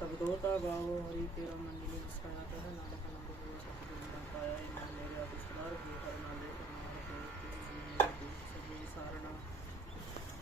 ਸਬਦੋਤਾ ਤਾ ਗਾਵੋ ਹਰੀ ਤੇਰਾ ਮੰਨੀ ਨੇ ਵਸਾਇਆ ਕਹਿ ਨਾਨਕ ਨੰਦ ਗੁਰੂ ਸਤਿਗੁਰੂ ਪਾਇਆ ਇਹਨਾਂ ਮੇਰੇ ਆਪ ਸਵਾਰ ਹੋ ਹਰ ਨਾਲੇ ਕਰਨਾਲ ਹੋ ਤੇ ਸਾਰਣਾ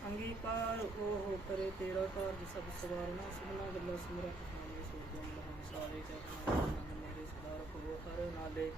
ਅੰਗੀਕਾਰ ਉਹ ਕਰੇ ਤੇਰਾ ਕਾਰਜ ਸਭ ਸਵਾਰਨਾ ਸਭਨਾ ਗੱਲਾਂ ਸਿਮਰਤ ਖਾਣੇ ਸੋਗਮ ਲਹਮ ਸਾਰੇ ਕਹਿਣਾ ਮੇਰੇ ਸਵਾਰ ਹੋ ਹਰ ਨਾਲੇ।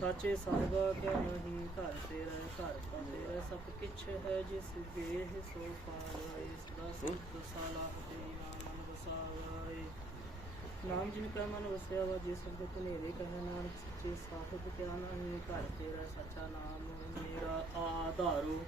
ਸਾਚੇ ਸਾਹਿਬਾ ਨਹੀਂ, ਘਰ ਤੇਰਾ, ਘਰ ਪਾ ਤੇਰਾ, ਸਭ ਕਿਛ ਹੈ ਜਿਸ ਵੇਹ ਸੋ ਪਾਏ ਸਦਾ ਸੁਖ ਸਾਲਾ ਤੇ ਨਾਮ। ਮਨ ਨਾਮ ਜਿਨ ਕਾ ਮਨ ਵਸਿਆ ਵਾ, ਜਿਸ ਸਬਦ ਧਨੇਰੇ ਕਹੇ ਨਾਨਕ, ਸੱਚੇ ਸਾਹਿਬ ਕਿਆ ਨਹੀਂ, ਘਰ ਤੇਰਾ ਸੱਚਾ ਨਾਮ ਮੇਰਾ ਆਧਾਰੋ।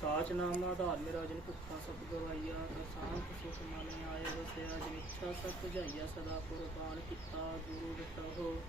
ਸਾਚ ਨਾਮ ਆਧਾਰ ਮੇਰਾ, ਜਿਨ ਭੁੱਖਾ ਸਭ ਗਵਾਈਆ ਕਸਾਂਤ ਸੁਖ ਮਨ ਆਏ ਵਸਿਆ, ਜਿਨ ਇੱਛਾ ਸਭ ਪੁਜਾਈਆ ਸਦਾ ਕੁਰਬਾਨ ਕੀਤਾ, ਗੁਰੂ ਦਿੱਤਾ ਹੋ।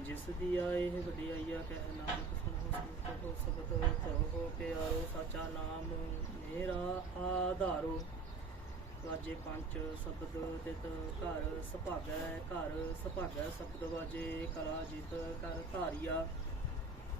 ਜਿਸ ਦੀ ਆਏ ਹੈ ਵਡਿਆਈਆ, ਕਹਿ ਨਾਨਕ, ਸੁਣੋ ਸੁਣੋ ਹੋ ਸਬਦ ਹੋ ਪਿਆਰੋ, ਸਾਚਾ ਨਾਮ ਮੇਰਾ ਆਧਾਰੋ। ਵਾਜੇ ਪੰਜ ਸ਼ਬਦ ਤਿਤ ਘਰ ਸੁਭਾਗੈ ਘਰ ਸੁਭਾਗੈ ਸ਼ਬਦ ਵਾਜੇ ਕਲਾ ਜਿਤ ਕਰ ਧਾਰਿਆ।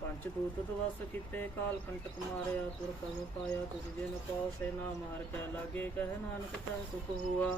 ਪੰਜ ਦੂਤ ਦਵਸ ਕੀਤੇ ਕਾਲ ਕੰਟਕ ਮਾਰਿਆ ਤੁਰ ਕਮ ਪਾਇਆ ਤੁਝ ਜਿਨ ਪਾਉ ਸੈਨਾ ਮਾਰ ਕੇ ਲਾਗੇ ਕਹਿ ਨਾਨਕ ਤੈ ਸੁਖ ਹੁਆ।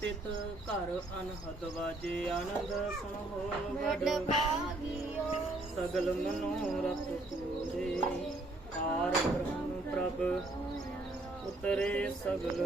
ਤਿਤ ਘਰ ਅਨਹਦ ਵਾਜੇ ਆਨੰਦ ਸੁਣ ਹੋ ਵਡ। ਸਗਲ ਮਨੋਰਥ ਪੂਰੇ ਆਰ ਬ੍ਰਹਮ ਪ੍ਰਭ ਉਤਰੇ ਸਗਲ।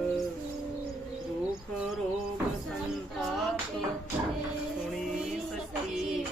ਦੁਖ, ਰੋਗ, ਸੰਤਾਪ ਸੁਣੀ ਸੱਚੀ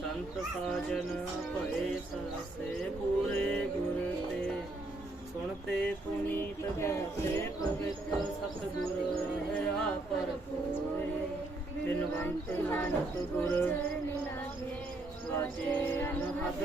ਸੰਤ ਸਾਜਨ ਭਏ ਸਰਸੇ ਪੂਰੇ ਗੁਰ ਤੇ। ਸੁਣਤੇ ਪੁਨੀਤ ਗਹਿਤੇ ਪਵਿੱਤ ਸਤਿਗੁਰ ਹੈ ਆਪਰ ਕੋਏ ਬਿਨਵੰਤ ਨਾਨਕ ਗੁਰ, ਵਾਜੇ ਅਨਹਦ।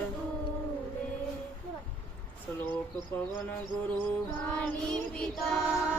ਸ਼ਲੋਕ ਪਵਨ ਗੁਰੂ।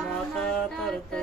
ਮਾਤਾ ਧਰਤ।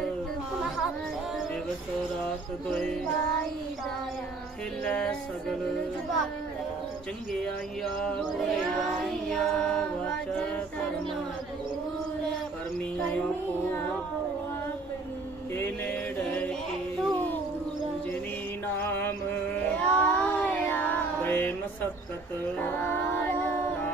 ਦਿਵਸ ਰਾਤ ਦੋਏ ਖਿਲੇ ਸਗਲ। ਚੰਗਿਆਈਆ ਬੁਰਾਈਆ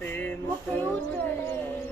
ਤੇ ਮੁਖ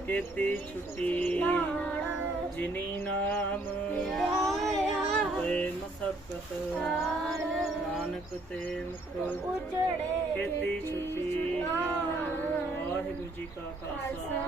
ਕੀਤੀ ਛੁੱਟੀ। ਜਿਨੀ ਨਾਮ ਪ੍ਰੇਮ ਸਤਤ ਨਾਨਕ ਤੇ ਮੁਖ ਕੀਤੀ ਛੁੱਟੀ। ਵਾਹਿਗੁਰੂ ਜੀ ਕਾ ਖਾਲਸਾ,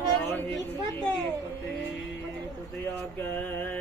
ਵਾਹਿਗੁਰੂ ਜੀ ਕੀ ਫਤਿਹ। ਤੁਧ ਆਗੈ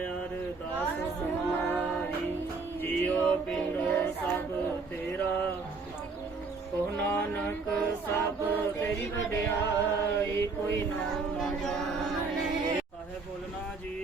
ਅਰਦਾਸ ਹਮਾਰੀ ਜੀਉ ਪਿੰਡ ਸਭ ਤੇਰਾ ਕੋ ਨਾਨਕ ਸਭ ਤੇਰੀ ਵਡਿਆਈ ਕੋਈ ਨਾਮ ਨਾ ਜਾਣੇ। ਸਾਹਿਬ ਬੋਲਣਾ ਜੀ।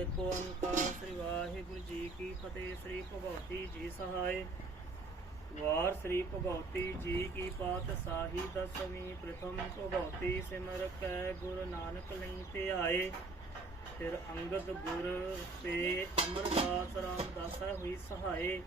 ਇੱਕ ਓੰਕਾਰ ਸ੍ਰੀ ਵਾਹਿਗੁਰੂ ਜੀ ਕੀ ਫਤਿਹ ਸ੍ਰੀ ਭਗਵਤੀ ਜੀ ਸਹਾਇ ਵਾਰ ਸ੍ਰੀ ਭਗਵਤੀ ਜੀ ਕੀ ਪਾਤਸ਼ਾਹੀ ਦਸਵੀਂ ਪ੍ਰਥਮ ਭਗਵਤੀ ਸਿਮਰ ਕੈ ਗੁਰ ਨਾਨਕ ਲਈ ਤੇ ਆਏ ਫਿਰ ਅੰਗਦ ਗੁਰ ਤੇ ਅਮਰਦਾਸ ਰਾਮਦਾਸ ਹੋਈ ਸਹਾਏ।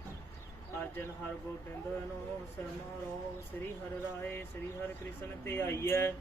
ਅਰਜਨ ਹਰ ਗੋਬਿੰਦ ਨੂੰ ਸਰਮਾਰੋ ਸ੍ਰੀ ਹਰ ਰਾਏ, ਸ੍ਰੀ ਹਰ ਕ੍ਰਿਸ਼ਨ ਤੇ ਆਈਐ।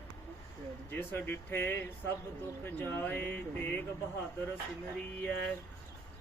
ਜਿਸ ਡਿਠੇ ਸਭ ਦੁੱਖ ਜਾਏ, ਤੇਗ ਬਹਾਦਰ ਸਿਮਰੀਐ।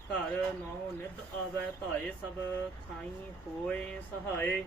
ਘਰ ਨੌ ਨਿਧ ਆਵੈ ਧਾਏ ਸਭ ਥਾਈ ਹੋਏ ਸਹਾਏ।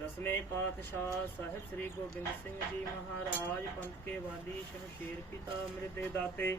ਦਸਵੇਂ ਪਾਤਸ਼ਾਹ ਸਾਹਿਬ ਸ੍ਰੀ ਗੋਬਿੰਦ ਸਿੰਘ ਜੀ ਮਹਾਰਾਜ, ਪੰਥ ਕੇ ਵਾਲੀ ਸ਼ਮਸ਼ੀਰ ਪਿਤਾ ਅਮ੍ਰਿਤ ਦਾਤੇ।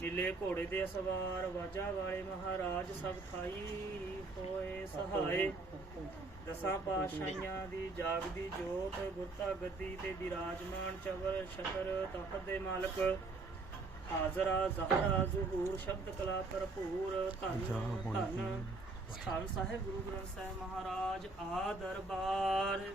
ਨੀਲੇ ਘੋੜੇ ਦੇ ਸਵਾਰ ਵਾਜਾ ਵਾਲੇ ਮਹਾਰਾਜ ਸਭ ਖਾਈ ਹੋਏ ਸਹਾਏ। ਦਸਾਂ ਪਾਤਸ਼ਾਹੀਆਂ ਦੀ ਜਾਗਦੀ ਜੋਤ ਗੁਰਤਾ ਗੱਦੀ ਤੇ ਵਿਰਾਜਮਾਨ ਚਵਰ ਸ਼ਕਰ ਤਖਤ ਦੇ ਮਾਲਕ। ਹਾਜ਼ਰਾ ਜ਼ਹਰਾ ਜ਼ਹੂਰ ਸ਼ਬਦ ਕਲਾ ਭਰਪੂਰ ਧੰਨ ਧੰਨ। ਸਥਾਨ ਸਾਹਿਬ ਗੁਰੂ ਗ੍ਰੰਥ ਸਾਹਿਬ ਮਹਾਰਾਜ ਆ ਦਰਬਾਰ।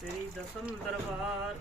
ਸ੍ਰੀ ਦਸਮ ਦਰਬਾਰ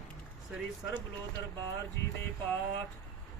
ਸ੍ਰੀ ਸਰਬਲੋ ਦਰਬਾਰ ਜੀ ਦੇ ਪਾਠ।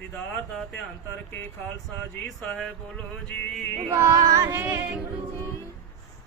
ਦੀਦਾਰ ਦਾ ਧਿਆਨ ਧਰ ਕੇ ਖਾਲਸਾ ਜੀ ਸਾਹਿਬ ਬੋਲੋ ਜੀ।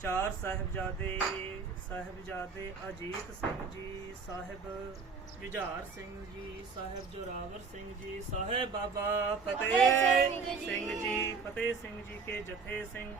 ਚਾਰ ਸਾਹਿਬਜ਼ਾਦੇ ਸਾਹਿਬਜ਼ਾਦੇ ਅਜੀਤ ਸਿੰਘ ਜੀ ਸਾਹਿਬ ਜੁਝਾਰ ਸਿੰਘ ਜੀ ਸਾਹਿਬ ਜੋਰਾਵਰ ਸਿੰਘ ਜੀ ਸਾਹਿਬ ਬਾਬਾ ਫਤਿਹ ਸਿੰਘ ਜੀ। ਫਤਿਹ ਸਿੰਘ ਜੀ ਕੇ ਜਥੇ ਸਿੰਘ।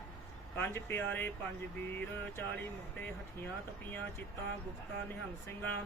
ਪੰਜ ਪਿਆਰੇ ਪੰਜ ਵੀਰ 40 ਮੁੱਟੇ ਹਠੀਆਂ ਤਪੀਆਂ ਚਿੱਤਾਂ ਗੁਪਤਾ ਨਿਹੰਗ ਸਿੰਘਾਂ।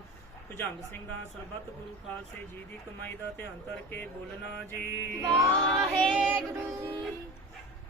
ਭੁਜੰਗ ਸਿੰਘਾਂ ਸਰਬੱਤ ਗੁਰੂ ਖਾਲਸੇ ਜੀ ਦੀ ਕਮਾਈ ਦਾ ਧਿਆਨ ਕਰਕੇ ਬੋਲਣਾ ਜੀ।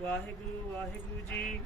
ਵਾਹਿਗੁਰੂ ਵਾਹਿਗੁਰੂ ਜੀ।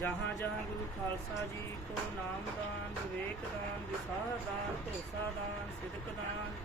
ਜਹਾਂ ਜਹਾਂ ਗੁਰੂ ਖਾਲਸਾ ਜੀ ਕੋ ਨਾਮ ਦਾਨ ਵਿਵੇਕ ਦਾਨ ਵਿਸਾਰ ਦਾਨ ਭਰੋਸਾ ਦਾਨ ਸਿਦਕ ਦਾਨ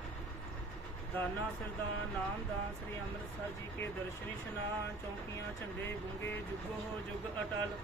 ਦਾਨਾ ਸਰਦਾਰ ਨਾਮਦਾਨ ਸ੍ਰੀ ਅੰਮ੍ਰਿਤਸਰ ਜੀ ਕੇ ਦਰਸ਼ਨ ਇਸ਼ਨਾਨ ਚੌਂਕੀਆਂ ਝੰਡੇ ਗੁੰਗੇ ਜੁਗੋ ਹੋ ਜੁਗ ਅਟਲ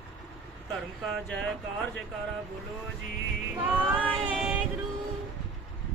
ਧਰਮ ਕਾ ਜੈਕਾਰ ਜੈਕਾਰਾ ਬੋਲੋ ਜੀ। ਵਾਹਿਗੁਰੂ।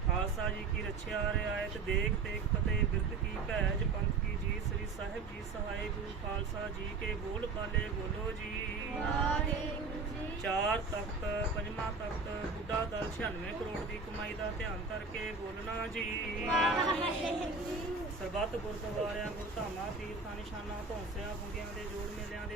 ਖਾਲਸਾ ਜੀ ਕੀ ਰੱਖਿਆ ਰਿਆਇਤ ਦੇਖ ਤੇਗ ਫਤਿਹ ਬਿਰਦ ਕੀ ਭੈਜ ਪੰਥ ਕੀ ਜੀ ਸ੍ਰੀ ਸਾਹਿਬ ਜੀ ਸਹਾਇ ਗੁਰੂ ਖਾਲਸਾ ਜੀ ਕੇ ਬੋਲ ਬਾਲੇ ਬੋਲੋ ਜੀ। ਵਾਹਿਗੁਰੂ ਜੀ। ਚਾਰ ਤਖਤ ਪੰਜਵਾਂ ਤਖਤ ਬੁੱਢਾ ਦਲ 96 ਕਰੋੜ ਦੀ ਕਮਾਈ ਦਾ ਧਿਆਨ ਧਰ ਕੇ ਬੋਲਣਾ ਜੀ। ਵਾਹਿਗੁਰੂ ਸਰਬੱਤ ਗੁਰਦੁਆਰਿਆਂ ਗੁਰਧਾਮਾਂ ਤੀਰਥਾਂ ਨਿਸ਼ਾਨਾਂ ਧੌਂਸਿਆਂ ਫੁੰਗਿਆਂ ਦੇ ਜੋੜ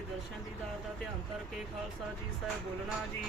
ਦਰਸ਼ਨ ਦੀਦਾਰ ਦਾ ਧਿਆਨ ਧਰ ਕੇ ਖਾਲਸਾ ਜੀ ਸਾਹਿਬ ਬੋਲਣਾ ਜੀ।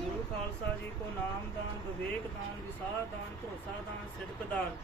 ਗੁਰੂ ਖਾਲਸਾ ਜੀ ਕੋ ਨਾਮ ਦਾਨ ਵਿਵੇਕ ਦਾਨ ਵਿਸਾਰ ਦਾਨ ਭਰੋਸਾ ਦਾਨ ਸਿਦਕ ਦਾਨ।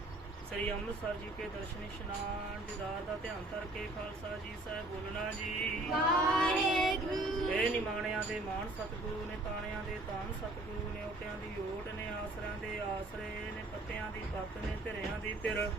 ਸ੍ਰੀ ਅੰਮ੍ਰਿਤਸਰ ਜੀ ਕੇ ਦਰਸ਼ਨ ਇਸ਼ਨਾਨ ਦੀਦਾਰ ਦਾ ਧਿਆਨ ਧਰ ਕੇ ਖਾਲਸਾ ਜੀ ਸਾਹਿਬ ਬੋਲਣਾ ਜੀ। ਵਾਹਿਗੁਰੂ। ਇਹ ਨਿਮਾਣਿਆਂ ਦੇ ਮਾਨ ਸਤਿਗੁਰੂ ਨੇ ਤਾਣਿਆਂ ਦੇ ਤਾਨ ਸਤਿਗੁਰੂ ਨੇ ਉਤਿਆਂ ਦੀ ਓਟ ਨੇ ਆਸਰਿਆਂ ਦੇ ਆਸਰੇ ਨੇ ਪੱਤਿਆਂ ਦੀ ਪੱਤ ਨੇ ਧਿਰਿਆਂ ਦੀ ਧਿਰ।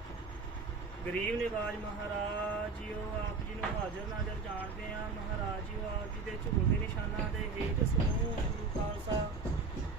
ਗਰੀਬ ਨਿਵਾਜ ਮਹਾਰਾਜ ਜੀ ਉਹ ਆਪ ਜੀ ਨੂੰ ਹਾਜ਼ਰ ਨਾਜ਼ਰ ਜਾਣਦੇ ਆ। ਮਹਾਰਾਜ ਜੀਓ ਆਪ ਜੀ ਦੇ ਝੂਲ ਦੇ ਨਿਸ਼ਾਨਾਂ ਦੇ ਹੇਠ ਸਮੂਹ ਗੁਰੂ ਖਾਲਸਾ,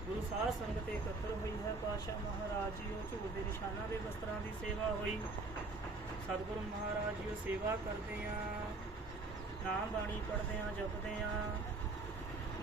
ਗੁਰੂ ਸਾਧ ਸੰਗਤ ਇਕੱਤਰ ਹੋਈ ਹੈ। ਪਾਸ਼ਾ ਮਹਾਰਾਜ ਜੀਓ ਝੂਲ ਦੇ ਨਿਸ਼ਾਨਾਂ ਦੇ ਵਸਤਰਾਂ ਦੀ ਸੇਵਾ ਹੋਈ। ਸਤਿਗੁਰੂ ਮਹਾਰਾਜ ਜੀ, ਉਹ ਸੇਵਾ ਕਰਦੇ ਆ, ਨਾਮ ਬਾਣੀ ਪੜ੍ਹਦੇ ਆ, ਜਪਦੇ ਆ।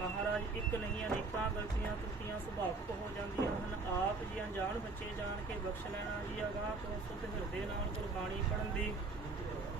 ਮਹਾਰਾਜ, ਇੱਕ ਨਹੀਂ ਅਨੇਕਾਂ ਗਲਤੀਆਂ ਤਰੁੱਟੀਆਂ ਸੁਭਾਵਿਕ ਹੋ ਜਾਂਦੀਆਂ ਹਨ। ਆਪ ਜੀ ਅਣਜਾਣ ਬੱਚੇ ਜਾਣ ਕੇ ਬਖਸ਼ ਲੈਣਾ ਜੀ ਅਗਾਹ ਤੋਂ ਸੁਧ ਹਿਰਦੇ ਨਾਲ ਗੁਰਬਾਣੀ ਪੜ੍ਹਨ ਦੀ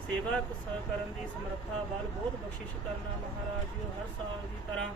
ਸੇਵਾ ਕ- ਕਰਨ ਦੀ ਸਮਰੱਥਾ ਬਲ ਬਹੁਤ ਬਖਸ਼ਿਸ਼ ਕਰਨਾ ਮਹਾਰਾਜ ਜੀ ਹਰ ਸਾਲ ਦੀ ਤਰ੍ਹਾਂ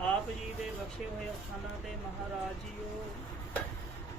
ਆਪ ਜੀ ਦੇ ਬਖਸ਼ੇ ਹੋਏ ਸਥਾਨਾਂ ਤੇ ਮਹਾਰਾਜ ਜੀ, ਉਹ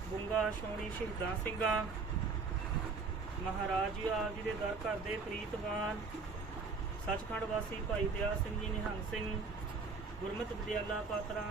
ਗੁੰਗਾ, ਸ਼ੋਣੀ, ਸ਼ਹੀਦਾਂ ਸਿੰਘਾਂ, ਮਹਾਰਾਜ ਜੀ ਆਪ ਜੀ ਦੇ ਦਰ ਘਰ ਦੇ ਪ੍ਰੀਤਵਾਨ, ਸੱਚਖੰਡ ਵਾਸੀ ਭਾਈ ਦਿਆ ਸਿੰਘ ਜੀ, ਨਿਹੰਗ ਸਿੰਘ ਗੁਰਮਤਿ ਵਿਦਿਆਲਾ ਪਾਤਰਾ,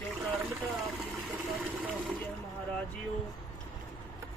ਜੋ ਪ੍ਰਾਰੰਭ ਆਪ ਜੀ ਦੀ ਕਿਰਪਾ ਕਿਰਪਾ ਹੋਈ ਹੈ ਮਹਾਰਾਜ ਜੀ ਉਹ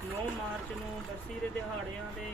9 ਮਾਰਚ ਨੂੰ ਬਰਸੀ ਦੇ ਦਿਹਾੜਿਆਂ ਦੇ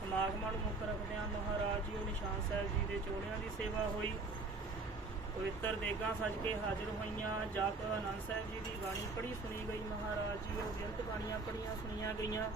ਸਮਾਗਮਾਂ ਨੂੰ ਮੁੱਖ ਰੱਖਦਿਆਂ ਮਹਾਰਾਜ ਜੀ ਉਹ ਨਿਸ਼ਾਨ ਸਾਹਿਬ ਜੀ ਦੇ ਚੋੜਿਆਂ ਦੀ ਸੇਵਾ ਹੋਈ। ਪਵਿੱਤਰ ਦੇਗਾਂ ਸਜ ਕੇ ਹਾਜ਼ਰ ਹੋਈਆਂ, ਜਾ ਕੇ ਆਨੰਦ ਸਾਹਿਬ ਜੀ ਦੀ ਬਾਣੀ ਪੜ੍ਹੀ ਸੁਣੀ ਗਈ ਮਹਾਰਾਜ ਜੀ ਉਹ ਬੇਅੰਤ ਬਾਣੀਆਂ ਪੜ੍ਹੀਆਂ ਸੁਣੀਆਂ ਗਈਆਂ।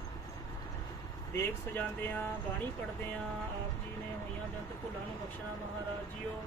ਦੇਖ ਸਜਾਉਂਦੇ ਆ ਬਾਣੀ ਪੜ੍ਹਦੇ ਆ ਆਪ ਜੀ ਨੇ ਹੋਈਆਂ ਜੰਤ ਭੁੱਲਾਂ ਨੂੰ ਬਖਸ਼ਣਾ ਮਹਾਰਾਜ ਜੀਓ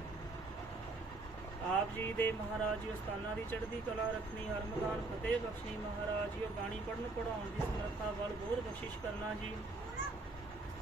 ਆਪ ਜੀ ਦੇ ਮਹਾਰਾਜ ਜੀ ਉਸਤਾਨਾਂ ਦੀ ਚੜ੍ਹਦੀ ਕਲਾ ਰੱਖਣੀ, ਹਰਮਦਾਨ ਫਤਿਹ ਬਖਸ਼ਣੀ ਮਹਾਰਾਜ ਜੀ ਉਹ ਬਾਣੀ ਪੜ੍ਹਨ ਪੜਾਉਣ ਦੀ ਸਮਰੱਥਾ ਵੱਲ ਹੋਰ ਬਖਸ਼ਿਸ਼ ਕਰਨਾ ਜੀ।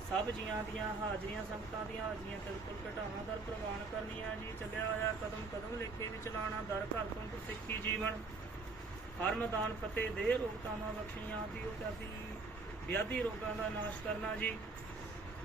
ਸਭ ਜੀਆਂ ਦੀਆਂ ਹਾਜ਼ਰੀਆਂ, ਸੰਗਤਾਂ ਦੀਆਂ ਹਾਜ਼ਰੀਆਂ ਤਿਲਕੁਲ ਘਟਾਵਾਂ ਦਰ ਪ੍ਰਵਾਨ ਕਰਨੀਆਂ ਜੀ। ਚੱਲਿਆ ਹੋਇਆ ਕਦਮ ਕਦਮ ਲੇਖੇ ਵਿੱਚ ਚਲਾਣਾ, ਦਰ ਘਰ ਤੋਂ ਸਿੱਖੀ ਜੀਵਨ। ਹਰਮਦਾਨ ਫਤਿਹ ਦੇ ਰੋਗਤਾਵਾਂ ਬਖਸ਼ੀਆਂ ਦੀ ਉਹ ਆਦਿ ਵਿਆਧੀ ਰੋਗਾਂ ਦਾ ਨਾਸ਼ ਕਰਨਾ ਜੀ।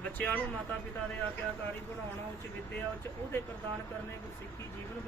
ਬੱਚਿਆਂ ਨੂੰ ਮਾਤਾ ਪਿਤਾ ਦੇ ਆਗਿਆਕਾਰੀ ਬਣਾਉਣਾ, ਉੱਚ ਵਿੱਦਿਆ, ਉੱਚ ਉਹਦੇ ਪ੍ਰਦਾਨ ਕਰਨੇ ਗੁਰਸਿੱਖੀ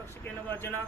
ਬਖਸ਼ ਕੇ ਨਵਾਜਣਾ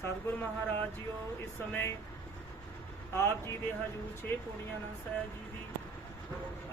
ਸਤਿਗੁਰ ਮਹਾਰਾਜ ਜੀਓ, ਇਸ ਸਮੇਂ ਆਪ ਜੀ ਦੇ ਹਜੂਰ ਛੇ ਕੋੜੀਆਂ ਨਾਲ ਸਾਹਿਬ ਜੀ ਦੀ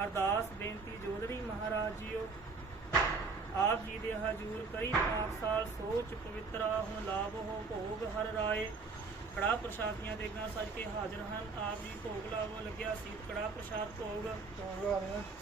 ਅਰਦਾਸ ਬੇਨਤੀ ਜੋਦੜੀ ਮਹਾਰਾਜ ਜੀਓ, ਆਪ ਜੀ ਦੇ ਹਜੂਰ ਕਈ ਪਾਕ ਸਾਲ ਸੋਚ ਪਵਿੱਤਰਾ ਹੁਣ ਲਾਭ ਹੋ ਭੋਗ ਹਰ ਰਾਏ। ਕੜਾ ਪ੍ਰਸ਼ਾਦੀਆਂ ਦੇਗਾਂ ਸੱਜ ਕੇ ਹਾਜ਼ਰ ਹਨ। ਆਪ ਜੀ ਭੋਗ ਲਾਵੋ ਲੱਗਿਆ ਸੀਤ ਕੜਾ ਪ੍ਰਸ਼ਾਦ ਭੋਗ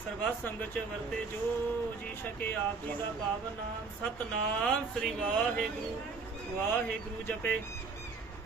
ਸਰਬੱਤ ਸੰਗਤ ਚ ਵਰਤੇ ਜੋ ਜੀ ਸਕੇ ਆਪ ਜੀ ਦਾ ਪਾਵਨ ਨਾਮ, ਸਤਨਾਮ ਸ੍ਰੀ ਵਾਹਿਗੁਰੂ ਵਾਹਿਗੁਰੂ ਜਪੇ।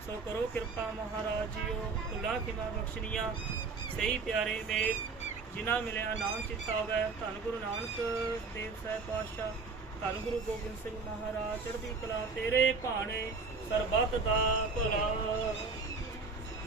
ਸੋ ਕਰੋ ਕਿਰਪਾ ਮਹਾਰਾਜ ਜੀਓ ਕੁਲਾ ਖਿਮਾ ਬਖਸ਼ਨੀਆਂ ਸਹੀ ਪਿਆਰੇ ਮੇਰ, ਜਿਨ੍ਹਾਂ ਮਿਲਿਆ ਨਾਮ ਚਿੱਤਾ ਹੋਵੇ, ਧੰਨ ਗੁਰੂ ਨਾਨਕ ਦੇਵ ਸਾਹਿਬ ਪਾਤਸ਼ਾਹ। ਧੰਨ ਗੁਰੂ ਗੋਬਿੰਦ ਸਿੰਘ ਮਹਾਰਾਜ, ਚੜ੍ਹਦੀ ਕਲਾ ਤੇਰੇ ਭਾਣੇ, ਸਰਬੱਤ ਦਾ ਭਲਾ।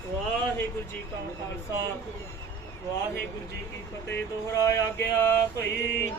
ਵਾਹਿਗੁਰੂ ਜੀ ਕਾ ਖਾਲਸਾ। ਵਾਹਿਗੁਰੂ ਜੀ ਕੀ ਫਤਿਹ ਦੋਹਰਾ ਆਗਿਆ ਭਈ।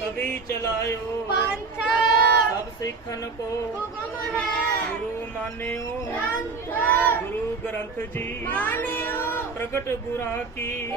ਕਵੀ ਚਲਾਇਓ। ਪੰਥ। ਸਭ ਸਿੱਖਨ ਕੋ। ਹੁਕਮ ਹੈ। ਗੁਰੂ ਮਾਨਿਓ। ਗ੍ਰੰਥ। ਗੁਰੂ ਗ੍ਰੰਥ ਜੀ। ਮਾਨਿਓ। ਪ੍ਰਗਟ ਗੁਰਾਂ ਕੀ।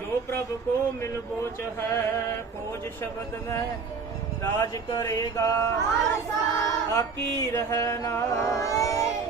ਜੋ ਪ੍ਰਭ ਕੋ ਮਿਲ ਬੋਚ ਹੈ ਖੋਜ ਸ਼ਬਦ ਮੈਂ ਰਾਜ ਕਰੇਗਾ। ਆਕੀ ਰਹਿ ਨਾ।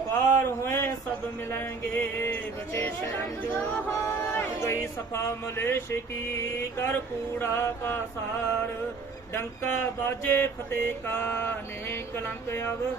ਪਾਰ ਹੋਏ ਸਭ ਮਿਲेंगे ਬਚੇ ਸ਼ਰਮ ਜੋ ਗਈ ਸਫਾ ਮਲੇਸ਼ ਕੀ ਕਰ ਕੂੜਾ ਪਾਸਾਰ ਡੰਕਾ ਬਾਜੇ ਫਤਿਹ ਕਾ ਨੇ ਕਲੰਕ ਅਬ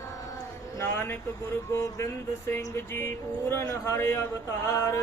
ਨਾਨਕ ਗੁਰੂ ਗੋਬਿੰਦ ਸਿੰਘ ਜੀ ਪੂਰਨ ਹਰਿ ਅਵਤਾਰ।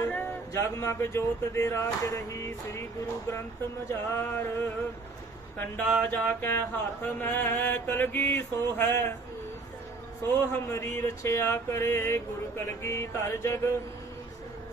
ਜਗਮਗ ਜੋਤ ਦੇ ਰਾਜ ਰਹੀ ਸ੍ਰੀ ਗੁਰੂ ਗ੍ਰੰਥ ਮਝਾਰ। ਕੰਡਾ ਜਾ ਕੇ ਹੱਥ ਮੈਂ ਕਲਗੀ ਸੋ ਹੈ ਸੋ ਹਮਰੀ ਰਛਿਆ ਕਰੇ ਗੁਰੂ ਕਲਗੀ ਧਰ ਜਗ।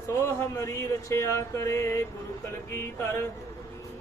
ਸੋ ਹਮਰੀ ਰਛਿਆ ਕਰੇ ਗੁਰੂ ਕਲਗੀ ਧਰ।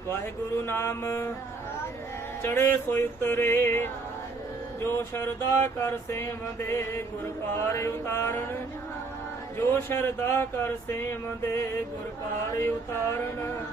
ਵਾਹਿਗੁਰੂ ਨਾਮ ਚੜੇ ਸੋਇ ਉਤਰੇ। ਜੋ ਸ਼ਰਦਾ ਕਰ ਸੇਵ ਦੇ ਗੁਰ ਪਾਰ ਉਤਾਰਨ। ਜੋ ਸ਼ਰਦਾ ਕਰ ਸੇਮ ਦੇ ਗੁਰ ਪਾਰ ਉਤਾਰਨ।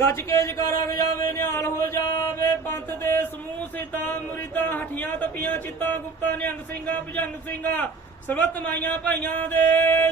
ਗੱਜ ਕੇ ਜਕਾਰਾ ਗਜਾਵੇ ਨਿਹਾਲ ਹੋ ਜਾਵੇ। ਪੰਥ ਦੇ ਸਮੂਹ ਸਿਤਾ ਮੁਰੀਦਾ ਹਠੀਆਂ ਤਪੀਆਂ ਚਿੱਤਾਂ ਗੁਪਤਾ ਨਿਹੰਗ ਸਿੰਘਾਂ ਭਜੰਗ ਸਿੰਘਾਂ ਸਰਬੱਤ ਮਾਈਆਂ ਭਾਈਆਂ ਦੇ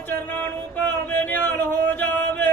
ਚਰਨਾਂ ਨੂੰ ਭਾਵੇ ਨਿਹਾਲ ਹੋ ਜਾਵੇ।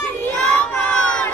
ਸ੍ਰੀ ਅਕਾਲ।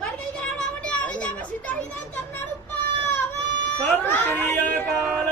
ਵਰਗੇ ਕਰਾਉਣਾ ਵਡਿਆਲੀ ਜਗ ਸਿੱਧਾ ਹੀ ਨਾ ਚਰਨਾਂ ਨੂੰ ਪਾਵੇ ਸਤਿ ਸ੍ਰੀ ਅਕਾਲ।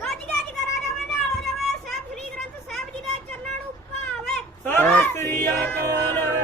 ਗੱਜ ਗੱਜ ਕਰਾ ਜਾਵੇ ਨਾਲ ਹੋ ਜਾਵੇ ਸਾਹਿਬ ਸ੍ਰੀ ਗ੍ਰੰਥ ਸਾਹਿਬ ਜੀ ਦੇ ਚਰਨਾਂ ਨੂੰ ਪਾਵੇ ਸਤਿ ਸ੍ਰੀ ਅਕਾਲ।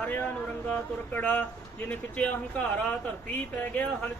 ਮਾਰਿਆ ਨੁਰੰਗਾ ਤੁਰਕੜਾ, ਜਿਨ ਖਿਚਿਆ ਹੰਕਾਰਾ ਧਰਤੀ ਪੈ ਗਿਆ, ਹਲ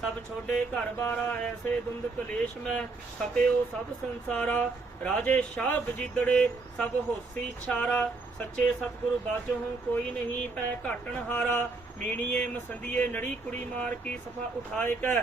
ਸਭ ਛੋਡੇ ਘਰ ਬਾਰਾ, ਐਸੇ ਦੁੰਦ ਕਲੇਸ਼ ਮੈਂ ਖਪਿਓ ਸਭ ਸੰਸਾਰਾ। ਰਾਜੇ ਸ਼ਾਹ ਬਜੀਦੜੇ, ਸਭ ਹੋਸੀ ਛਾਰਾ। ਸੱਚੇ ਸਤਿਗੁਰੂ ਬਾਝੋਂ ਕੋਈ ਨਹੀਂ ਪੈ ਘਾਟਣ ਹਾਰਾ ਮੀਣੀਏ ਮਸੰਦੀਏ ਨੜੀ ਕੁੜੀ ਮਾਰ ਕੀ ਸਫਾ ਉਠਾਏ ਕੈ।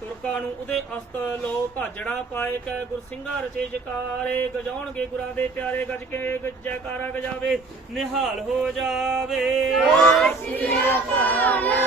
ਤੁਰਕਾਂ ਨੂੰ ਉਹਦੇ ਅਸਤ ਲੋ ਭਾਜੜਾ ਪਾਏ ਕੈ ਗੁਰਸਿੰਘਾ ਰਚੇ ਜਕਾਰੇ, ਗਜਾਉਣਗੇ ਗੁਰਾਂ ਦੇ ਪਿਆਰੇ, ਗੱਜ ਕੇ ਜੈਕਾਰਾ ਗਜਾਵੇ, ਨਿਹਾਲ ਹੋ ਜਾਵੇ।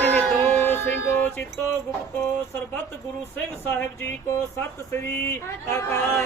ਸ਼ਹੀਦੋ ਸਿੰਘੋ ਚਿੱਤੋ ਗੁਪਤੋ, ਸਰਬੱਤ ਗੁਰੂ ਸਿੰਘ ਸਾਹਿਬ ਜੀ ਕੋ ਸਤਿ ਸ੍ਰੀ ਅਕਾਲ।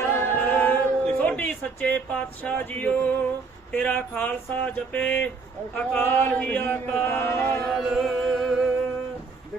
ਛੋਟੀ ਸੱਚੇ ਪਾਤਸ਼ਾਹ ਜੀਓ, ਤੇਰਾ ਖਾਲਸਾ ਜਪੇ, ਅਕਾਲ ਹੀ ਅਕਾਲ।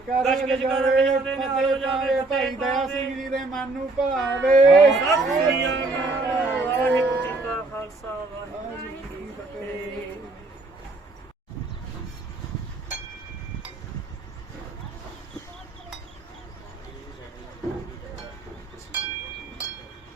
ਦਸ ਕੇ ਨਿਹਾਲ ਹੋ ਜਾਵੇ, ਭਾਈ ਦਇਆ ਸਿੰਘ ਜੀ ਦੇ ਮਨ ਨੂੰ ਭਾਵੇ। ਸਤਿ ਸ੍ਰੀ ਅਕਾਲ ਵਾਹਿਗੁਰੂ